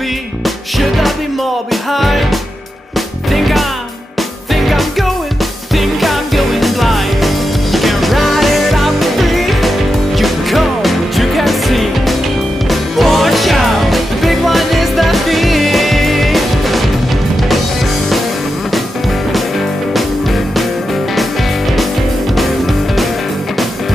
Be? Should I be more behind?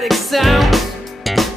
dramatic sounds.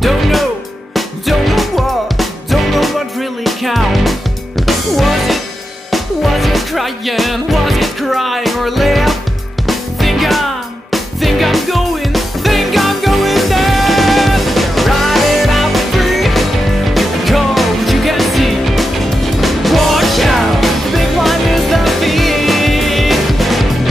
Don't know, don't know what, don't know what really counts. Was it, was it crying? Was it crying or laugh? Think I.